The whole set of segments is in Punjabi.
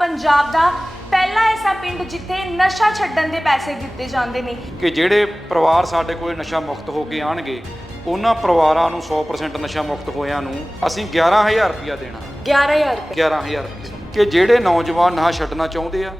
ਪੰਜਾਬ ਦਾ ਪਹਿਲਾ ਐਸਾ ਪਿੰਡ ਜਿੱਥੇ ਨਸ਼ਾ ਛੱਡਣ ਦੇ ਪੈਸੇ ਦਿੱਤੇ ਜਾਂਦੇ ਨੇ। ਕਿ ਜਿਹੜੇ ਪਰਿਵਾਰ ਸਾਡੇ ਕੋਲ ਨਸ਼ਾ ਮੁਕਤ ਹੋ ਕੇ ਆਣਗੇ ਉਹਨਾਂ ਪਰਿਵਾਰਾਂ ਨੂੰ 100% ਨਸ਼ਾ ਮੁਕਤ ਹੋਇਆਂ ਨੂੰ ਅਸੀਂ 11000 ਰੁਪਇਆ ਦੇਣਾ। 11000 ਰੁਪਏ 11000 ਰੁਪਏ ਕਿ ਜਿਹੜੇ ਨੌਜਵਾਨ ਨਸ਼ਾ ਛੱਡਣਾ ਚਾਹੁੰਦੇ ਆ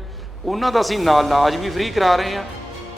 ਉਹਨਾਂ ਦਾ ਅਸੀਂ ਨਾਲ ਇਲਾਜ ਵੀ ਫ੍ਰੀ ਕਰਾ ਰਹੇ ਆ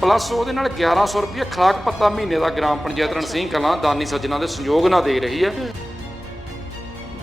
ਪਲੱਸ ਉਹਦੇ ਨਾਲ 1100 ਰੁਪਏ ਖਰਾਕ ਪੱਤਾ ਮਹੀਨੇ ਦਾ ਗ੍ਰਾਮ ਪੰਚਾਇਤ ਰਣ ਸਿੰਘ ਕਲਾਂ ਦਾਨੀ ਸੱਜਣਾ ਦੇ ਸੰਯੋਗ ਨਾਲ ਦੇ ਰਹੀ ਹੈ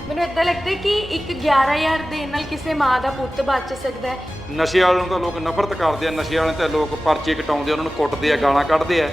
ਮੈਨੂੰ ਇਦਾਂ ਲੱਗਦਾ ਹੈ ਕਿ ਇੱਕ 11000 ਦੇਣ ਨਾਲ ਕਿਸੇ ਮਾਂ ਦਾ ਪੁੱਤ ਬਚ ਸਕਦਾ ਹੈ। ਨਸ਼ੇ ਵਾਲਿਆਂ ਨੂੰ ਤਾਂ ਲੋਕ ਨਫ਼ਰਤ ਕਰਦੇ ਆ ਨਸ਼ੇ ਵਾਲਿਆਂ ਤੇ ਲੋਕ ਪਰਚੇ ਕਟਾਉਂਦੇ ਆ ਉਹਨਾਂ ਨੂੰ ਕੁੱਟਦੇ ਆ ਗਾਲਾਂ ਕੱਢਦੇ ਆ।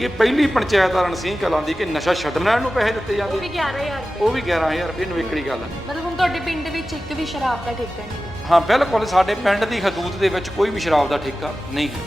ਇਹ ਪਹਿਲੀ ਪੰਚਾਇਤ ਆ ਰਣ ਸਿੰਘ ਕਲਾਂ ਦੀ ਕਿ ਨਸ਼ਾ ਛੱਡਣ ਵਾਲਿਆਂ ਨੂੰ ਪੈਸੇ ਦਿੱਤੇ ਉਹ ਜਾਂਦੇ ਵੀ 11000 ਰੁਪਏ ਉਹ ਵੀ 11000 ਰੁਪਏ ਨਵੇਕੜੀ ਗੱਲ ਹੈ ਮਤਲਬ ਹੁਣ ਤੁਹਾਡੇ ਪਿੰਡ ਵਿੱਚ ਇੱਕ ਵੀ ਸ਼ਰਾਬ ਦਾ ਠੇਕਾ ਨਹੀਂ ਹੈ। ਹਾਂ ਬਿਲਕੁਲ ਸਾਡੇ ਪਿੰਡ ਦੀ ਹਦੂਦ ਦੇ ਵਿੱਚ ਕੋਈ ਵੀ ਸ਼ਰਾਬ ਦਾ ਠੇਕਾ ਨਹੀਂ ਹੈ।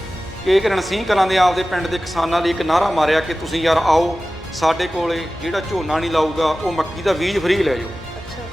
ਕਿ ਇੱਕ ਰਣਸੀਂਹ ਕਲਾਂ ਦੇ ਆਪਦੇ ਪਿੰਡ ਦੇ ਕਿਸਾਨਾਂ ਲਈ ਇੱਕ ਨਾਰਾ ਮਾਰਿਆ ਕਿ ਤੁਸੀਂ ਯਾਰ ਆਓ ਸਾਡੇ ਕੋਲੇ ਜਿਹੜਾ ਝੋਨਾ ਨਹੀਂ ਲਾਊਗਾ ਉਹ ਮੱਕੀ ਦਾ ਬੀਜ ਫ੍ਰੀ ਲੈ ਜਾਓ।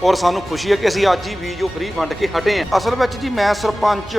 ਔਰ ਸਾਨੂੰ ਖੁਸ਼ੀ ਹੈ ਕਿ ਅਸੀਂ ਅੱਜ ਹੀ ਬੀਜ ਉਹ ਫ੍ਰੀ ਵੰਡ ਕੇ ਹਟੇ ਹਾਂ। ਅਸਲ ਵਿੱਚ ਜੀ ਮੈਂ ਸਰਪੰਚ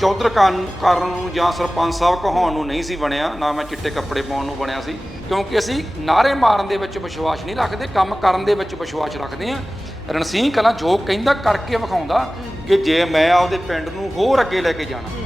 ਚੌਧਰ ਕਾਨ- ਕਰਨ ਨੂੰ ਜਾਂ ਸਰਪੰਚ ਸਾਹਿਬ ਕਹਾਉਣ ਨੂੰ ਨਹੀਂ ਸੀ ਬਣਿਆ, ਨਾ ਮੈਂ ਚਿੱਟੇ ਕੱਪੜੇ ਪਾਉਣ ਨੂੰ ਬਣਿਆ ਸੀ। ਕਿਉਂਕਿ ਅਸੀਂ ਨਾਰੇ ਮਾਰਨ ਦੇ ਵਿੱਚ ਵਿਸ਼ਵਾਸ ਨਹੀਂ ਰੱਖਦੇ, ਕੰਮ ਕਰਨ ਦੇ ਵਿੱਚ ਵਿਸ਼ਵਾਸ ਰੱਖਦੇ ਹਾਂ। ਰਣਸੀਂਹ ਕਲਾ ਜੋ ਕਹਿੰਦਾ ਕਰਕੇ ਵਿਖਾਉਂਦਾ ਕਿ ਜੇ ਮੈਂ ਆਪਦੇ ਪਿੰਡ ਨੂੰ ਹੋਰ ਅੱਗੇ ਲੈ ਕੇ ਜਾਣਾ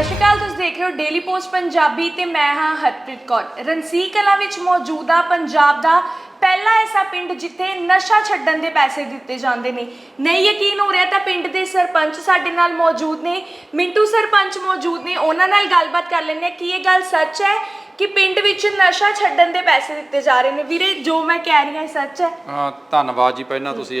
ਸਤਿ ਸ਼੍ਰੀ ਅਕਾਲ ਤੁਸੀਂ ਦੇਖ ਰਹੇ ਹੋ ਡੇਲੀ ਪੋਸਟ ਪੰਜਾਬੀ ਤੇ ਮੈਂ ਹਾਂ ਹਰਪ੍ਰੀਤ ਕੌਰ। ਰਣਸੀ ਕਲਾ ਵਿੱਚ ਮੌਜੂਦਾ ਪੰਜਾਬ ਦਾ ਪਹਿਲਾ ਐਸਾ ਪਿੰਡ ਜਿੱਥੇ ਨਸ਼ਾ ਛੱਡਣ ਦੇ ਪੈਸੇ ਦਿੱਤੇ ਜਾਂਦੇ ਨੇ। ਨਹੀਂ ਯਕੀਨ ਹੋ ਰਿਹਾ ਤਾਂ ਪਿੰਡ ਦੇ ਸਰਪੰਚ ਸਾਡੇ ਨਾਲ ਮੌਜੂਦ ਨੇ। ਮਿੰਟੂ ਸਰਪੰਚ ਮੌਜੂਦ ਨੇ ਉਹਨਾਂ ਨਾਲ ਗੱਲਬਾਤ ਕਰ ਲੈਂਦੇ ਹਾਂ ਕੀ ਇਹ ਗੱਲ ਸੱਚ ਹੈ ਕਿ ਪਿੰਡ ਵਿੱਚ ਨਸ਼ਾ ਛੱਡਣ ਦੇ ਪੈਸੇ ਦਿੱਤੇ ਜਾ ਰਹੇ ਨੇ। ਵੀਰੇ ਜੋ ਮੈਂ ਕਹਿ ਰਹੀ ਹਾਂ ਇਹ ਸੱਚ ਹੈ? ਅਹ ਧੰਨਵਾਦ ਜੀ ਪਹਿਲਾਂ ਤੁਸੀਂ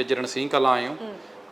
ਅੱਜ ਰਣਸੀਂਹ ਕਲਾਂ ਆਏ ਹੋ।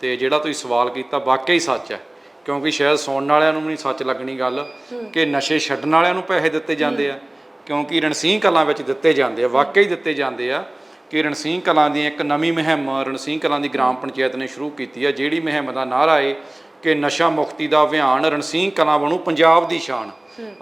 ਤੇ ਜਿਹੜਾ ਤੁਸੀਂ ਸਵਾਲ ਕੀਤਾ ਵਾਕਈ ਸੱਚ ਹੈ। ਕਿਉਂਕਿ ਸ਼ਾਇਦ ਸੁਣਨ ਵਾਲਿਆਂ ਨੂੰ ਵੀ ਨਹੀਂ ਸੱਚ ਲੱਗਣੀ ਗੱਲ ਕਿ ਨਸ਼ੇ ਛੱਡਣ ਵਾਲਿਆਂ ਨੂੰ ਪੈਸੇ ਦਿੱਤੇ ਜਾਂਦੇ ਆ। ਕਿਉਂਕਿ ਰਣਸੀਂਹ ਕਲਾਂ ਵਿੱਚ ਦਿੱਤੇ ਜਾਂਦੇ ਆ ਵਾਕਈ ਦਿੱਤੇ ਜਾਂਦੇ ਆ ਕਿ ਰਣਸੀਂਹ ਕਲਾਂ ਦੀ ਇੱਕ ਨਵੀਂ ਮੁਹਿੰਮ ਰਣਸੀਂਹ ਕਲਾਂ ਦੀ ਗ੍ਰਾਮ ਪੰਚਾਇਤ ਨੇ ਸ਼ੁਰੂ ਕੀਤੀ ਹੈ ਜਿਹੜੀ ਮੁਹਿੰਮ ਦਾ ਨਾਅਰਾ ਹੈ ਕਿ ਨਸ਼ਾ ਮੁਕਤੀ ਦਾ ਅਭਿਆਨ ਰਣਸੀਂਹ ਕਲਾਂ ਬਣੂ ਪੰਜਾਬ ਦੀ ਸ਼ਾਨ।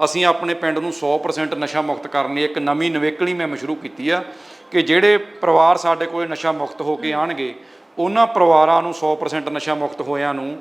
ਅਸੀਂ ਆਪਣੇ ਪਿੰਡ ਨੂੰ 100% ਨਸ਼ਾ ਮੁਕਤ ਕਰਨ ਲਈ ਇੱਕ ਨਵੀਂ ਨਵੇਕਲੀ ਮੁਹਿੰਮ ਸ਼ੁਰੂ ਕੀਤੀ ਆ ਕਿ ਜਿਹੜੇ ਪਰਿਵਾਰ ਸਾਡੇ ਕੋਲ ਨਸ਼ਾ ਮੁਕਤ ਹੋ ਕੇ ਆਣਗੇ ਉਹਨਾਂ ਪਰਿਵਾਰਾਂ ਨੂੰ 100% ਨਸ਼ਾ ਮੁਕਤ ਹੋਇਆਂ ਨੂੰ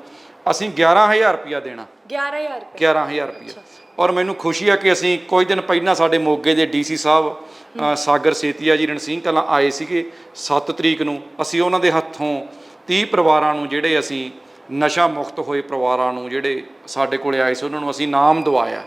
ਅਸੀਂ 11000 ਰੁਪਇਆ ਦੇਣਾ। 11000 ਰੁਪਏ 11000 ਰੁਪਇਆ। ਔਰ ਮੈਨੂੰ ਖੁਸ਼ੀ ਹੈ ਕਿ ਅਸੀਂ ਕੁਝ ਦਿਨ ਪਹਿਲਾਂ ਸਾਡੇ ਮੋਗੇ ਦੇ ਡੀਸੀ ਸਾਹਿਬ ਸਾਗਰ ਸੇਤੀਆ ਜੀ ਰਣਸੀਂਹ ਕਲਾਂ ਆਏ ਸੀਗੇ 7 ਤਰੀਕ ਨੂੰ। ਅਸੀਂ ਉਹਨਾਂ ਦੇ ਹੱਥੋਂ 30 ਪਰਿਵਾਰਾਂ ਨੂੰ ਜਿਹੜੇ ਅਸੀਂ ਨਸ਼ਾ ਮੁਕਤ ਹੋਏ ਪਰਿਵਾਰਾਂ ਨੂੰ ਜਿਹੜੇ ਸਾਡੇ ਕੋਲੇ ਆਏ ਸੀ ਉਹਨਾਂ ਨੂੰ ਅਸੀਂ ਨਾਮ ਦਵਾਇਆ।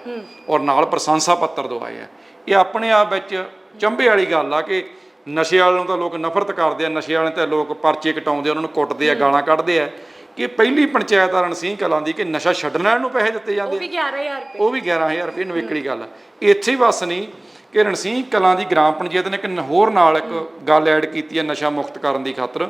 ਔਰ ਨਾਲ ਪ੍ਰਸ਼ੰਸਾ ਪੱਤਰ ਦਵਾਏ ਆ ਇਹ ਆਪਣੇ ਆਪ ਵਿੱਚ ਚੰਬੇ ਵਾਲੀ ਗੱਲ ਆ ਕਿ ਨਸ਼ੇ ਵਾਲਿਆਂ ਨੂੰ ਤਾਂ ਲੋਕ ਨਫ਼ਰਤ ਕਰਦੇ ਆ ਨਸ਼ੇ ਵਾਲਿਆਂ ਤੇ ਲੋਕ ਪਰਚੇ ਕਟਾਉਂਦੇ ਆ ਉਹਨਾਂ ਨੂੰ ਕੁੱਟਦੇ ਆ ਗਾਲਾਂ ਕੱਢਦੇ ਆ। ਕਿ ਪਹਿਲੀ ਪੰਚਾਇਤ ਆ ਰਣਸੀਂਹ ਕਲਾਂ ਦੀ ਕਿ ਨਸ਼ਾ ਛੱਡਣ ਨੂੰ ਪੈਸੇ ਦਿੱਤੇ ਜਾਂਦੇ ਉਹ ਵੀ 11000 ਰੁਪਏ। ਉਹ ਵੀ 11000 ਰੁਪਏ ਨਵੇਕੜੀ ਗੱਲ ਆ। ਇੱਥੇ ਹੀ ਬਸ ਨਹੀਂ ਕਿ ਰਣਸੀਂਹ ਕਲਾਂ ਦੀ ਗ੍ਰਾਮ ਪੰਚਾਇਤ ਨੇ ਇੱਕ ਹੋਰ ਨਾਲ ਇੱਕ ਗੱਲ ਐਡ ਕੀਤੀ ਹੈ ਨਸ਼ਾ ਮੁਕਤ ਕਰਨ ਦੀ ਖਾਤਰ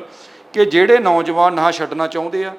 ਕਿ ਜਿਹੜੇ ਨੌਜਵਾਨ ਨਸ਼ਾ ਛੱਡਣਾ ਚਾਹੁੰਦੇ ਆ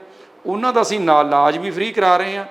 ਉਹਨਾਂ ਦਾ ਅਸੀਂ ਨਾਲ ਇਲਾਜ ਵੀ ਫ੍ਰੀ ਕਰਾ ਰਹੇ ਆ।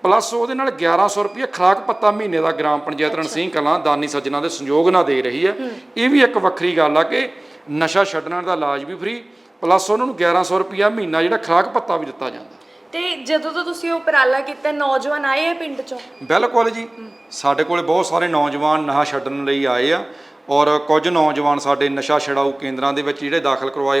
ਪਲੱਸ ਉਹਦੇ ਨਾਲ 1100 ਰੁਪਏ ਖਰਾਕ ਪੱਤਾ ਮਹੀਨੇ ਦਾ ਗ੍ਰਾਮ ਪੰਚਾਇਤ ਰਣਸੀਂਹ ਕਲਾਂ ਦਾਨੀ ਸੱਜਣਾ ਦੇ ਸੰਯੋਗ ਨਾਲ ਦੇ ਰਹੀ ਹੈ। ਇਹ ਵੀ ਇੱਕ ਵੱਖਰੀ ਗੱਲ ਆ ਕਿ ਨਸ਼ਾ ਛੱਡਣ ਦਾ ਇਲਾਜ ਵੀ ਫ੍ਰੀ ਪਲੱਸ ਉਹਨਾਂ ਨੂੰ 1100 ਰੁਪਿਆ ਮਹੀਨਾ ਜਿਹੜਾ ਖਰਾਕ ਪੱਤਾ ਵੀ ਦਿੱਤਾ ਜਾਂਦਾ। ਤੇ ਜਦੋਂ ਤੋਂ ਤੁਸੀਂ ਉਹ ਉਪਰਾਲਾ ਕੀਤਾ ਨੌਜਵਾਨ ਆਏ ਆ ਪਿੰਡ ਚੋਂ? ਬਿਲਕੁਲ ਜੀ। ਸਾਡੇ ਕੋਲੇ ਬਹੁਤ ਸਾਰੇ ਨੌਜਵਾਨ ਨਸ਼ਾ ਛੱਡਣ ਲਈ ਆਏ ਆ ਔਰ ਕੁਝ ਨੌਜਵਾਨ ਸਾਡੇ ਨਸ਼ਾ ਛਡਾਊ ਕੇਂਦਰਾਂ ਦੇ ਵਿੱਚ ਜਿਹੜੇ ਦਾਖਲ ਕਰਵਾਏ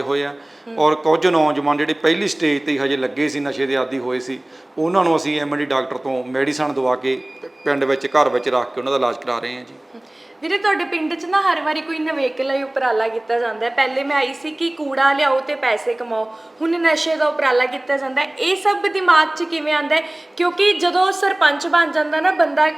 ਹੋਏ ਆ ਔਰ ਕੁਝ ਨੌਜਵਾਨ ਜਿਹੜੇ ਪਹਿਲੀ ਸਟੇਜ ਤੇ ਹੀ ਹਜੇ ਲੱਗੇ ਸੀ ਨਸ਼ੇ ਦੇ ਆਦੀ ਹੋਏ ਸੀ ਉਹਨਾਂ ਨੂੰ ਅਸੀਂ ਐਮਡੀ ਡਾਕਟਰ ਤੋਂ ਮੈਡੀਸਨ ਦਵਾ ਕੇ ਪਿੰਡ ਵਿੱਚ ਘਰ ਵਿੱਚ ਰੱਖ ਕੇ ਉਹਨਾਂ ਦਾ ਇਲਾਜ ਕਰਾ ਰਹੇ ਹਾਂ ਜੀ। ਵੀਰੇ, ਤੁਹਾਡੇ ਪਿੰਡ 'ਚ ਨਾ ਹਰ ਵਾਰੀ ਕੋਈ ਨਵੇਕਲਾ ਹੀ ਉਪਰਾਲਾ ਕੀਤਾ ਜਾਂਦਾ ਹੈ। ਪਹਿਲੇ ਮੈਂ ਆਈ ਸੀ ਕਿ ਕੂੜਾ ਲਿਆਓ ਤੇ ਪੈਸੇ ਕਮਾਓ, ਹੁਣ ਨਸ਼ੇ ਦਾ ਉਪਰਾਲਾ ਕੀਤਾ ਜਾਂਦਾ ਹੈ। ਇਹ ਸਭ ਦਿਮਾਗ 'ਚ ਕਿਵੇਂ ਆਉਂਦਾ ਹੈ? ਕਿਉਂਕਿ ਜਦੋਂ ਸਰਪੰਚ ਬਣ ਜਾਂਦਾ ਨਾ, ਬੰਦਾ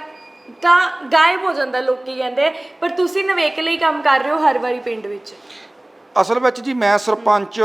ਤਾਂ ਗਾਇਬ ਹੋ ਜਾਂਦਾ, ਲੋਕੀ ਕਹਿੰਦੇ ਪਰ ਤੁਸੀਂ ਨਵੇਕਲੇ ਲਈ ਕੰਮ ਕਰ ਰਹੇ ਹੋ ਹਰ ਵਾਰੀ ਪਿੰਡ ਵਿੱਚ। ਅਸਲ ਵਿੱਚ ਜੀ, ਮੈਂ ਸਰਪੰਚ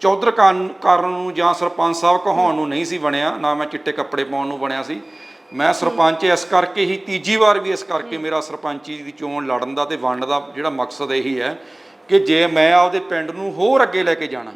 ਚੌਧਰ ਕਾਨ- ਕਰਨ ਨੂੰ ਜਾਂ ਸਰਪੰਚ ਸਾਹਿਬ ਕਹਾਉਣ ਨੂੰ ਨਹੀਂ ਸੀ ਬਣਿਆ, ਨਾ ਮੈਂ ਚਿੱਟੇ ਕੱਪੜੇ ਪਾਉਣ ਨੂੰ ਬਣਿਆ ਸੀ। ਮੈਂ ਸਰਪੰਚ ਇਸ ਕਰਕੇ ਹੀ ਤੀਜੀ ਵਾਰ ਵੀ ਇਸ ਕਰਕੇ ਮੇਰਾ ਸਰਪੰਚੀ ਦੀ ਚੋਣ ਲੜਨ ਦਾ ਤੇ ਵੰਡ ਦਾ ਜਿਹੜਾ ਮਕਸਦ ਇਹੀ ਹੈ ਕਿ ਜੇ ਮੈਂ ਆਪਦੇ ਪਿੰਡ ਨੂੰ ਹੋਰ ਅੱਗੇ ਲੈ ਕੇ ਜਾਣਾ,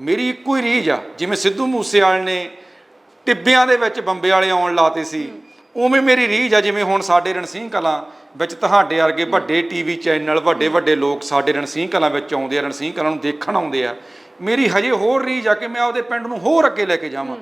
ਮੇਰੀ ਇੱਕੋ ਹੀ ਰੀਝ ਆ, ਜਿਵੇਂ ਸਿੱਧੂ ਮੂਸੇਵਾਲੇ ਨੇ ਟਿੱਬਿਆਂ ਦੇ ਵਿੱਚ ਬੰਬੇ ਵਾਲੇ ਆਉਣ ਲਾਤੇ ਸੀ, ਉਵੇਂ ਮੇਰੀ ਰੀਝ ਆ, ਜਿਵੇਂ ਹੁਣ ਸਾਡੇ ਰਣਸੀਂਹ ਕਲਾਂ ਵਿੱਚ ਤੁਹਾਡੇ ਵਰਗੇ ਵੱਡੇ ਟੀਵੀ ਚੈਨਲ ਵੱਡੇ ਵੱਡੇ ਲੋਕ ਸਾਡੇ ਰਣਸੀਂਹ ਕਲਾਂ ਵਿੱਚ ਆਉਂਦੇ ਆ, ਰਣਸੀਂਹ ਕਲਾਂ ਨੂੰ ਦੇਖਣ ਆਉਂਦੇ ਆ, ਮੇਰੀ ਹਜੇ ਹੋਰ ਰੀਝ ਆ ਕਿ ਮੈਂ ਆਪਦੇ ਪਿੰਡ ਨੂੰ ਹੋਰ ਅੱਗੇ ਲੈ ਕੇ ਜਾਵਾਂ।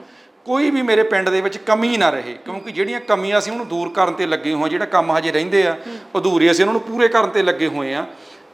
ਕੋਈ ਵੀ ਮੇਰੇ ਪਿੰਡ ਦੇ ਵਿੱਚ ਕਮੀ ਨਾ ਰਹੇ, ਕਿਉਂਕਿ ਜਿਹੜੀਆਂ ਕਮੀਆਂ ਸੀ ਉਹਨੂੰ ਦੂਰ ਕਰਨ ਤੇ ਲੱਗੇ ਹੋਏ ਜਿਹੜਾ ਕੰਮ ਹਜੇ ਰਹਿੰਦੇ ਆ, ਅਧੂਰੇ ਅਸੀਂ ਉਹਨਾਂ ਨੂੰ ਪੂਰੇ ਕਰਨ ਤੇ ਲੱਗੇ ਹੋਏ ਆ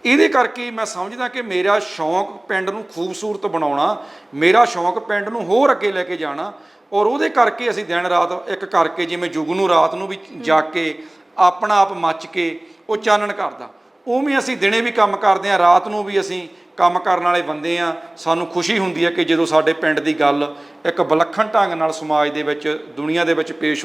ਇਹਦੇ ਕਰਕੇ ਮੈਂ ਸਮਝਦਾ ਕਿ ਮੇਰਾ ਸ਼ੌਂਕ ਪਿੰਡ ਨੂੰ ਖੂਬਸੂਰਤ ਬਣਾਉਣਾ, ਮੇਰਾ ਸ਼ੌਂਕ ਪਿੰਡ ਨੂੰ ਹੋਰ ਅੱਗੇ ਲੈ ਕੇ ਜਾਣਾ ਔਰ ਉਹਦੇ ਕਰਕੇ ਅਸੀਂ ਦਿਨ ਰਾਤ ਇੱਕ ਕਰਕੇ ਜਿਵੇਂ ਜੁਗ ਨੂੰ ਰਾਤ ਨੂੰ ਵੀ ਜਾ ਕੇ ਆਪਣਾ ਆਪ ਮੱਚ ਕੇ ਉਹ ਚਾਨਣ ਕਰਦਾ। ਉਵੇਂ ਅਸੀਂ ਦਿਨੇ ਵੀ ਕੰਮ ਕਰਦੇ ਆ ਰਾਤ ਨੂੰ ਵੀ ਅਸੀਂ ਕੰਮ ਕਰਨ ਵਾਲੇ ਬੰਦੇ ਆ ਸਾਨੂੰ ਖੁਸ਼ੀ ਹੁੰਦੀ ਹੈ ਕਿ ਜਦੋਂ ਸਾਡੇ ਪਿੰਡ ਦੀ ਗੱਲ ਇੱਕ ਵਿਲੱਖਣ ਢੰਗ ਨਾਲ ਸਮਾਜ ਦੇ ਵਿੱਚ ਦੁਨੀਆ ਦੇ ਵਿੱਚ ਪੇਸ਼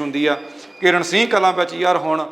ਹੁੰਦੀ ਆ ਕਿਰਨ ਸਿੰਘ ਕਲਾਂ ਵਿੱਚ ਯਾਰ ਹੁਣ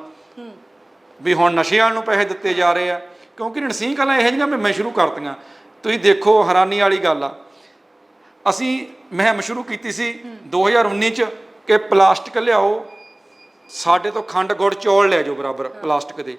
ਵੀ ਹੁਣ ਨਸ਼ਿਆਂ ਨੂੰ ਪੈਸੇ ਦਿੱਤੇ ਜਾ ਰਹੇ ਆ ਕਿਉਂਕਿ ਰਣਸੀਂਹ ਕਲਾਂ ਇਹੋ ਜਿਹੀਆਂ ਮੈਂ ਸ਼ੁਰੂ ਕਰਤੀਆਂ। ਤੁਸੀਂ ਦੇਖੋ ਹੈਰਾਨੀ ਵਾਲੀ ਗੱਲ ਆ। ਅਸੀਂ ਮੁਹਿੰਮ ਸ਼ੁਰੂ ਕੀਤੀ ਸੀ 2019 ਚ ਕਿ ਪਲਾਸਟਿਕ ਲਿਆਓ ਸਾਡੇ ਤੋਂ ਖੰਡ ਗੁੜ ਚੌਲ ਲੈ ਜਾਓ ਬਰਾਬਰ ਪਲਾਸਟਿਕ ਦੇ।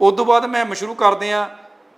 ਉਸ ਤੋਂ ਬਾਅਦ ਮੁਹਿੰਮ ਸ਼ੁਰੂ ਕਰਦੇ ਆ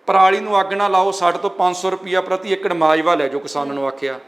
ਪਰਾਲੀ ਨੂੰ ਅੱਗ ਨਾ ਲਾਓ ਸਾਡੇ ਤੋਂ 500 ਰੁਪਿਆ ਪ੍ਰਤੀ ਏਕੜ ਮਾਜਵਾ ਲੈ ਜਾਓ ਕਿਸਾਨਾਂ ਨੂੰ ਆਖਿਆ।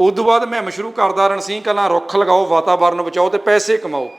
ਉਸ ਤੋਂ ਬਾਅਦ ਮੁਹਿੰਮ ਸ਼ੁਰੂ ਕਰਦਾ ਰਣਸੀਂਹ ਕਲਾਂ ਰੁੱਖ ਲਗਾਓ ਵਾਤਾਵਰਨ ਬਚਾਓ ਤੇ ਪੈਸੇ ਕਮਾਓ।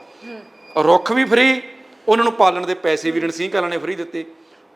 ਰੁੱਖ ਵੀ ਫ੍ਰੀ ਉਹਨਾਂ ਨੂੰ ਪਾਲਣ ਦੇ ਪੈਸੇ ਵੀ ਰਣਸੀਂਹ ਕਲਾਂ ਨੇ ਫ੍ਰੀ ਦਿੱਤੇ।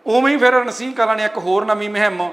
ਉਵੇਂ ਹੀ ਫਿਰ ਰਣਸੀਂਹ ਕਲਾਂ ਨੇ ਇੱਕ ਹੋਰ ਨਵੀਂ ਮੁਹਿੰਮ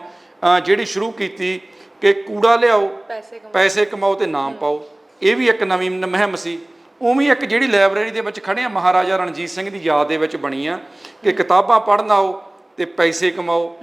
ਜਿਹੜੀ ਸ਼ੁਰੂ ਕੀਤੀ ਕਿ ਕੂੜਾ ਲਿਆਓ ਪੈਸੇ ਕਮਾ ਪੈਸੇ ਕਮਾਓ ਤੇ ਨਾਮ ਪਾਓ। ਇਹ ਵੀ ਇੱਕ ਨਵੀਂ ਮੁਹਿੰਮ ਸੀ। ਉਵੇਂ ਇੱਕ ਜਿਹੜੀ ਲਾਇਬ੍ਰੇਰੀ ਦੇ ਵਿੱਚ ਖੜੇ ਆ ਮਹਾਰਾਜਾ ਰਣਜੀਤ ਸਿੰਘ ਦੀ ਯਾਦ ਦੇ ਵਿੱਚ ਬਣੀ ਆ ਕਿ ਕਿਤਾਬਾਂ ਪੜ੍ਹਨ ਆਓ ਤੇ ਪੈਸੇ ਕਮਾਓ।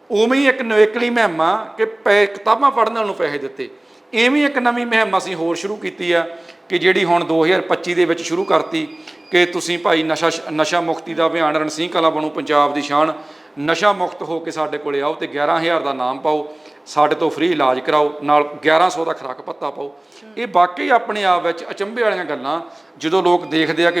ਉਵੇਂ ਹੀ ਇੱਕ ਨਵੇਕਲੀ ਮੁਹਿੰਮ ਆ ਕਿ ਪੈ, ਕਿਤਾਬਾਂ ਪੜ੍ਹਨ ਵਾਲ ਨੂੰ ਪੈਸੇ ਦਿੱਤੇ। ਐਵੇਂ ਇੱਕ ਨਵੀਂ ਮੁਹਿੰਮ ਅਸੀਂ ਹੋਰ ਸ਼ੁਰੂ ਕੀਤੀ ਆ ਕਿ ਜਿਹੜੀ ਹੁਣ 2025 ਦੇ ਵਿੱਚ ਸ਼ੁਰੂ ਕਰਤੀ ਕਿ ਤੁਸੀਂ ਭਾਈ ਨਸ਼ਾ ਨਸ਼ਾ ਮੁਕਤੀ ਦਾ ਅਭਿਆਨ ਰਣਸੀਂਹ ਕਲਾ ਬਣੋ, ਪੰਜਾਬ ਦੀ ਸ਼ਾਨ। ਨਸ਼ਾ ਮੁਕਤ ਹੋ ਕੇ ਸਾਡੇ ਕੋਲੇ ਆਓ ਤੇ 11000 ਦਾ ਨਾਮ ਪਾਓ। ਸਾਡੇ ਤੋਂ ਫ੍ਰੀ ਇਲਾਜ ਕਰਾਓ, ਨਾਲ 1100 ਦਾ ਖੁਰਾਕ ਪੱਤਾ ਪਾਓ। ਇਹ ਵਾਕਈ ਆਪਣੇ ਆਪ ਵਿੱਚ ਅਚੰਭੇ ਵਾਲੀਆਂ ਗੱਲਾਂ। ਜਦੋਂ ਲੋਕ ਦੇਖਦੇ ਆ ਕਿ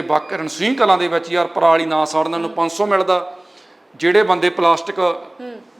ਵਾਕਈ ਰਣਸੀਂਹ ਕਲਾਂ ਦੇ ਵਿੱਚ ਯਾਰ ਪਰਾਲੀ ਨਾ ਸਾੜਨ ਨੂੰ 500 ਮਿਲਦਾ ਜਿਹੜੇ ਬੰਦੇ ਪਲਾਸਟਿਕ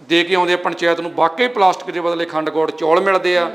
ਦੇ ਕੇ ਆਉਂਦੇ ਆ ਪੰਚਾਇਤ ਨੂੰ ਵਾਕਈ ਪਲਾਸਟਿਕ ਦੇ ਬਦਲੇ ਖੰਡ ਗੋੜ ਚੌਲ ਮਿਲਦੇ ਆ।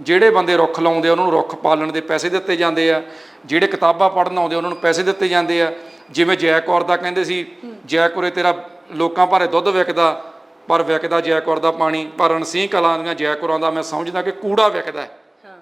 ਜਿਹੜੇ ਬੰਦੇ ਰੁੱਖ ਲਾਉਂਦੇ ਆ ਉਹਨਾਂ ਨੂੰ ਰੁੱਖ ਪਾਲਣ ਦੇ ਪੈਸੇ ਦਿੱਤੇ ਜਾਂਦੇ ਆ। ਜਿਹੜੇ ਕਿਤਾਬਾਂ ਪੜ੍ਹਨ ਆਉਂਦੇ ਉਹਨਾਂ ਨੂੰ ਪੈਸੇ ਦਿੱਤੇ ਜਾਂਦੇ ਆ। ਜਿਵੇਂ ਜੈਕੌਰ ਦਾ ਕਹਿੰਦੇ ਸੀ ਜੈਕੌਰੇ ਤੇਰਾ ਲੋਕਾਂ ਭਾਰੇ ਦੁੱਧ ਵਿਕਦਾ ਪਰ ਵਿਕਦਾ ਜੈਕੌਰ ਦਾ ਪਾਣੀ। ਪਰ ਰਣਸੀਂਹ ਕਲਾਂ ਦੀਆਂ ਜੈਕੌਰਾਂ ਦਾ ਮੈਂ ਸਮਝਦਾ ਕਿ ਕੂੜਾ ਵਿਕਦਾ ਹਾਂ।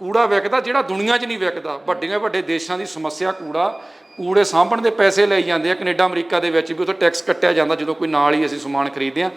ਕੂੜਾ ਵਿਕਦਾ ਜਿਹੜਾ ਦੁਨੀਆ 'ਚ ਨਹੀਂ ਵਿਕਦਾ। ਵੱਡੀਆਂ ਵੱਡੇ ਦੇਸ਼ਾਂ ਦੀ ਸਮੱਸਿਆ ਕੂੜਾ। ਕੂੜੇ ਸਾਂਭਣ ਦੇ ਪੈਸੇ ਲਈ ਜਾਂਦੇ ਆ ਕੈਨੇਡਾ ਅਮਰੀਕਾ ਦੇ ਵਿੱਚ ਵੀ ਉੱਥੇ ਟੈਕਸ ਕੱਟਿਆ ਜਾਂਦਾ ਜਦੋਂ ਕੋਈ ਨਾਲ ਹੀ ਅਸੀਂ ਸਮਾਨ ਖਰੀਦਦੇ ਆ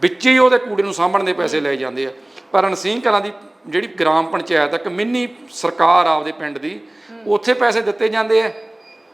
ਵਿੱਚ ਹੀ ਉਹਦੇ ਕੂੜੇ ਨੂੰ ਸਾਂਭਣ ਦੇ ਪੈਸੇ ਲਏ ਜਾਂਦੇ ਆ। ਪਰ ਰਣਸੀਂਹ ਕਲਾਂ ਦੀ ਜਿਹੜੀ ਗ੍ਰਾਮ ਪੰਚਾਇਤ ਆ, ਇੱਕ ਮਿੰਨੀ ਸਰਕਾਰ ਆਪਦੇ ਪਿੰਡ ਦੀ ਉੱਥੇ ਪੈਸੇ ਦਿੱਤੇ ਜਾਂਦੇ ਆ।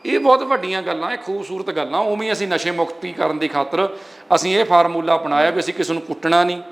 ਇਹ ਬਹੁਤ ਵੱਡੀਆਂ ਗੱਲਾਂ ਇਹ ਖੂਬਸੂਰਤ ਗੱਲਾਂ ਉਵੇਂ ਅਸੀਂ ਨਸ਼ੇ ਮੁਕਤੀ ਕਰਨ ਦੀ ਖਾਤਰ ਅਸੀਂ ਇਹ ਫਾਰਮੂਲਾ ਅਪਣਾਇਆ ਵੀ ਅਸੀਂ ਕਿਸੇ ਨੂੰ ਕੁੱਟਣਾ ਨਹੀਂ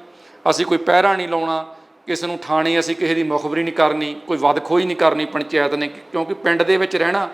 ਅਸੀਂ ਕੋਈ ਪਹਿਰਾ ਨਹੀਂ ਲਾਉਣਾ ਕਿਸੇ ਨੂੰ ਥਾਣੇ ਅਸੀਂ ਕਿਸੇ ਦੀ ਮੁਖਬਰੀ ਨਹੀਂ ਕਰਨੀ ਕੋਈ ਵਦਖੋਈ ਨਹੀਂ ਕਰਨੀ ਪੰਚਾਇਤ ਨੇ ਕਿਉਂਕਿ ਪਿੰਡ ਦੇ ਵਿੱਚ ਰਹਿਣਾ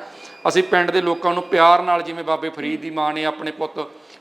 ਅਸੀਂ ਪਿੰਡ ਦੇ ਲੋਕਾਂ ਨੂੰ ਪਿਆਰ ਨਾਲ ਜਿਵੇਂ ਬਾਬੇ ਫਰੀਦ ਦੀ ਮਾਂ ਨੇ ਆਪਣੇ ਪੁੱਤ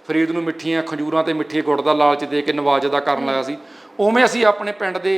ਫਰੀਦ ਨੂੰ ਮਿੱਠੀਆਂ ਖੰਜੂਰਾਂ ਤੇ ਮਿੱਠੇ ਗੁੜ ਦਾ ਲਾਲਚ ਦੇ ਕੇ ਨਵਾਜ਼ਦਾ ਕਰਨ ਲਾਇਆ ਸੀ। ਉਵੇਂ ਅਸੀਂ ਆਪਣੇ ਪਿੰਡ ਦੇ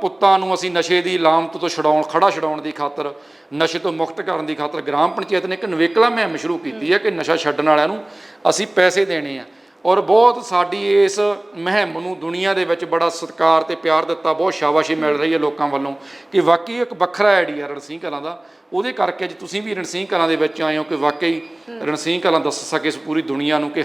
ਪੁੱਤਾਂ ਨੂੰ ਅਸੀਂ ਨਸ਼ੇ ਦੀ ਲਾਮਤ ਤੋਂ ਛਡਾਉਣ, ਖੜਾ ਛਡਾਉਣ ਦੀ ਖਾਤਰ, ਨਸ਼ੇ ਤੋਂ ਮੁਕਤ ਕਰਨ ਦੀ ਖਾਤਰ ਗ੍ਰਾਮ ਪੰਚਾਇਤ ਨੇ ਇੱਕ ਨਵੇਕਲਾ ਮੁਹਿੰਮ ਸ਼ੁਰੂ ਕੀਤੀ ਹੈ ਕਿ ਨਸ਼ਾ ਛੱਡਣ ਵਾਲਿਆਂ ਨੂੰ ਅਸੀਂ ਪੈਸੇ ਦੇਣੇ ਆ। ਔਰ ਬਹੁਤ ਸਾਡੀ ਇਸ ਮੁਹਿੰਮ ਨੂੰ ਦੁਨੀਆ ਦੇ ਵਿੱਚ ਬੜਾ ਸਤਿਕਾਰ ਤੇ ਪਿਆਰ ਦਿੱਤਾ, ਬਹੁਤ ਸ਼ਾਬਾਸ਼ੀ ਮਿਲ ਰਹੀ ਹੈ ਲੋਕਾਂ ਵੱਲੋਂ ਕਿ ਵਾਕਈ ਇੱਕ ਵੱਖਰਾ ਆਈਡੀਆ ਰਣਸੀਂਹ ਕਲਾਂ ਦਾ। ਉਹਦੇ ਕਰਕੇ ਅੱਜ ਤੁਸੀਂ ਵੀ ਰਣਸੀਂਹ ਕਲਾਂ ਦੇ ਵਿੱਚ ਆਏ ਹੋ ਕਿ ਵਾਕਈ ਰਣਸੀਂਹ ਕਲਾਂ ਦੱਸ ਸਕੇ ਇਸ ਪੂਰੀ ਦੁਨੀਆ ਨੂੰ ਕਿ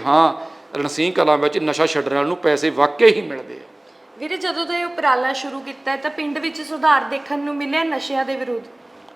ਹਾਂ ਰਣਸੀਂਹ ਕਲਾਂ ਵਿੱਚ ਨਸ਼ਾ ਛੱਡਣ ਵਾਲਿਆਂ ਨੂੰ ਪੈਸੇ ਵਾਕਈ ਹੀ ਮਿਲਦੇ ਆ। ਵੀਰੇ, ਜਦੋਂ ਤੋਂ ਇਹ ਉਪਰਾਲਾ ਸ਼ੁਰੂ ਕੀਤਾ ਤਾਂ ਪਿੰਡ ਵਿੱਚ ਸੁਧਾਰ ਦੇਖਣ ਨੂੰ ਮਿਲਿਆ ਨਸ਼ਿਆਂ ਦੇ ਵਿਰੁੱਧ।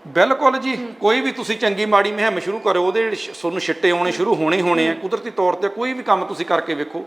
ਬਿਲਕੁਲ ਜੀ ਕੋਈ ਵੀ ਤੁਸੀਂ ਚੰਗੀ ਮਾੜੀ ਮੁਹਿੰਮ ਸ਼ੁਰੂ ਕਰੋ ਉਹਦੇ ਤੁਹਾਨੂੰ ਛਿੱਟੇ ਆਉਣੇ ਸ਼ੁਰੂ ਹੋਣੇ ਹੋਣੇ ਆ। ਕੁਦਰਤੀ ਤੌਰ ਤੇ ਕੋਈ ਵੀ ਕੰਮ ਤੁਸੀਂ ਕਰਕੇ ਵੇਖੋ।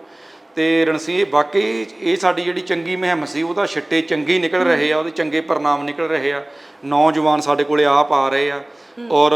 ਤੇ ਰਣਸੀਂਹ ਵਾਕਈ ਇਹ ਸਾਡੀ ਜਿਹੜੀ ਚੰਗੀ ਮੁਹਿੰਮ ਸੀ ਉਹਦਾ ਛਿੱਟੇ ਚੰਗੇ ਨਿਕਲ ਰਹੇ ਆ ਉਹਦੇ ਚੰਗੇ ਪਰਿਣਾਮ ਨਿਕਲ ਰਹੇ ਆ। ਨੌਜਵਾਨ ਸਾਡੇ ਕੋਲੇ ਆਪ ਆ ਰਹੇ ਆ ਔਰ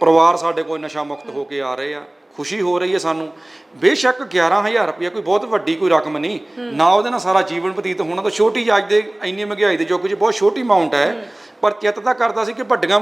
ਪਰਿਵਾਰ ਸਾਡੇ ਕੋਲ ਨਸ਼ਾ ਮੁਕਤ ਹੋ ਕੇ ਆ ਰਹੇ ਆ। ਖੁਸ਼ੀ ਹੋ ਰਹੀ ਹੈ ਸਾਨੂੰ। ਬੇਸ਼ੱਕ 11000 ਰੁਪਏ ਕੋਈ ਬਹੁਤ ਵੱਡੀ ਕੋਈ ਰਕਮ ਨਹੀਂ। ਨਾ ਉਹਦੇ ਨਾਲ ਸਾਰਾ ਜੀਵਨ ਬਤੀਤ ਹੋਣਾ ਤਾਂ ਛੋਟੀ ਅੱਜ ਦੇ ਇੰਨੀ ਮਹਿੰਗਾਈ ਦੇ ਯੁੱਗ 'ਚ ਬਹੁਤ ਛੋਟੀ ਅਮਾਉਂਟ ਹੈ। ਪਰ ਚਿੱਤ ਤਾਂ ਕਰਦਾ ਸੀ ਕਿ ਵੱਡੀਆਂ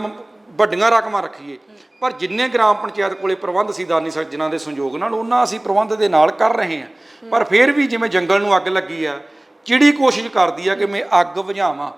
ਵੱਡੀਆਂ ਰਕਮਾਂ ਰੱਖੀਏ। ਪਰ ਜਿੰਨੇ ਗ੍ਰਾਮ ਪੰਚਾਇਤ ਕੋਲੇ ਪ੍ਰਬੰਧ ਸੀ ਦਾਨੀ ਸੱਜਣਾ ਦੇ ਸੰਯੋਗ ਨਾਲ, ਉਹਨਾਂ ਅਸੀਂ ਪ੍ਰਬੰਧ ਦੇ ਨਾਲ ਕਰ ਰਹੇ ਹਾਂ। ਪਰ ਫਿਰ ਵੀ ਜਿਵੇਂ ਜੰਗਲ ਨੂੰ ਅੱਗ ਲੱਗੀ ਆ, ਚਿੜੀ ਕੋਸ਼ਿਸ਼ ਕਰਦੀ ਆ ਕਿ ਮੈਂ ਅੱਗ ਬੁਝਾਵਾਂ।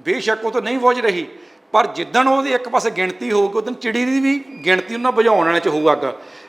ਬੇਸ਼ੱਕ ਉਹ ਤਾਂ ਨਹੀਂ ਬੁਝ ਰਹੀ, ਪਰ ਜਿੱਦਣ ਉਹਦੇ ਇੱਕ ਪਾਸੇ ਗਿਣਤੀ ਹੋਊਗੀ, ਉਦੋਂ ਚਿੜੀ ਦੀ ਵੀ ਗਿਣਤੀ ਉਹਨਾਂ ਬੁਝਾਉਣ ਵਾਲੇ ਚ ਹੋਊਗਾ ਅੱਗ।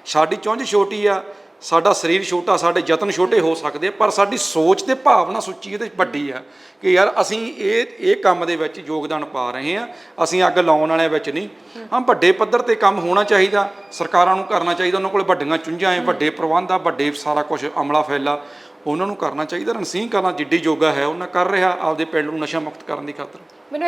ਸਾਡੀ ਚੁੰਝ ਛੋਟੀ ਆ ਸਾਡਾ ਸਰੀਰ ਛੋਟਾ, ਸਾਡੇ ਯਤਨ ਛੋਟੇ ਹੋ ਸਕਦੇ, ਪਰ ਸਾਡੀ ਸੋਚ ਤੇ ਭਾਵਨਾ ਸੁੱਚੀ ਤੇ ਵੱਡੀ ਆ ਕਿ ਯਾਰ ਅਸੀਂ ਇਹ ਇਹ ਕੰਮ ਦੇ ਵਿੱਚ ਯੋਗਦਾਨ ਪਾ ਰਹੇ ਆ ਅਸੀਂ ਅੱਗ ਲਾਉਣ ਵਾਲਿਆਂ ਵਿੱਚ ਨਹੀਂ। ਹਾਂ, ਵੱਡੇ ਪੱਧਰ ਤੇ ਕੰਮ ਹੋਣਾ ਚਾਹੀਦਾ, ਸਰਕਾਰਾਂ ਨੂੰ ਕਰਨਾ ਚਾਹੀਦਾ, ਉਹਨਾਂ ਕੋਲ ਵੱਡੀਆਂ ਚੁੰਝਾਂ ਐ ਵੱਡੇ ਪ੍ਰਬੰਧ ਆ, ਵੱਡੇ ਸਾਰਾ ਕੁਝ ਅਮਲਾ ਫੈਲਾ। ਉਹਨਾਂ ਨੂੰ ਕਰਨਾ ਚਾਹੀਦਾ ਰਣਸੀਂਹ ਕਲਾਂ ਜਿੱਡੀ ਜੋਗਾ ਹੈ, ਉਹਨਾਂ ਕਰ ਰਿਹਾ ਆਪਦੇ ਪਿੰਡ ਨੂੰ ਨਸ਼ਾ ਮੁਕਤ ਕਰਨ ਦੀ ਖਾਤਰ। ਮੈਨੂੰ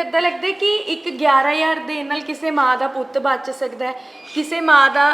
ਇਦਾਂ ਲੱਗਦਾ ਕਿ ਇੱਕ 11000 ਦੇਣ ਨਾਲ ਕਿਸੇ ਮਾਂ ਦਾ ਪੁੱਤ ਬਚ ਸਕਦਾ ਹੈ, ਕਿਸੇ ਮਾਂ ਦਾ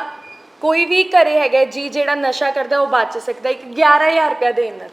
ਕੋਈ ਵੀ ਘਰੇ ਹੈਗਾ ਜੀ ਜਿਹੜਾ ਨਸ਼ਾ ਕਰਦਾ ਉਹ ਬਚ ਸਕਦਾ ਇੱਕ 11000 ਰੁਪਇਆ ਦੇਣ ਨਾਲ।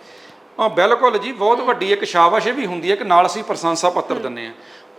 ਹਾਂ ਬਿਲਕੁਲ ਜੀ ਬਹੁਤ ਵੱਡੀ ਇੱਕ ਸ਼ਾਬਾਸ਼ ਇਹ ਵੀ ਹੁੰਦੀ ਹੈ ਕਿ ਨਾਲ ਅਸੀਂ ਪ੍ਰਸ਼ੰਸਾ ਪੱਤਰ ਦਿੰਨੇ ਆ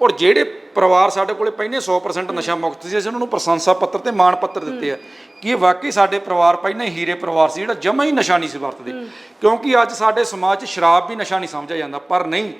ਔਰ ਜਿਹੜੇ ਪਰਿਵਾਰ ਸਾਡੇ ਕੋਲੇ ਪਹਿਲੇ 100% ਨਸ਼ਾ ਮੁਕਤ ਸੀ ਅਸੀਂ ਉਹਨਾਂ ਨੂੰ ਪ੍ਰਸ਼ੰਸਾ ਪੱਤਰ ਤੇ ਮਾਣ ਪੱਤਰ ਦਿੱਤੇ ਆ ਕਿ ਇਹ ਵਾਕਈ ਸਾਡੇ ਪਰਿਵਾਰ ਪਹਿਲਾਂ ਹੀਰੇ ਪਰਿਵਾਰ ਸੀ ਜਿਹੜਾ ਜਮਾ ਹੀ ਨਸ਼ਾ ਨਹੀਂ ਸੀ ਵਰਤਦੇ। ਕਿਉਂਕਿ ਅੱਜ ਸਾਡੇ ਸਮਾਜ 'ਚ ਸ਼ਰਾਬ ਵੀ ਨਸ਼ਾ ਨਹੀਂ ਸਮਝਿਆ ਜਾਂਦਾ। ਪਰ ਨਹੀਂ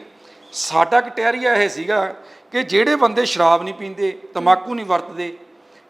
ਸਾਡਾ ਕਟੈਰੀਆ ਇਹ ਸੀਗਾ ਕਿ ਜਿਹੜੇ ਬੰਦੇ ਸ਼ਰਾਬ ਨਹੀਂ ਪੀਂਦੇ ਤਮਾਕੂ ਨਹੀਂ ਵਰਤਦੇ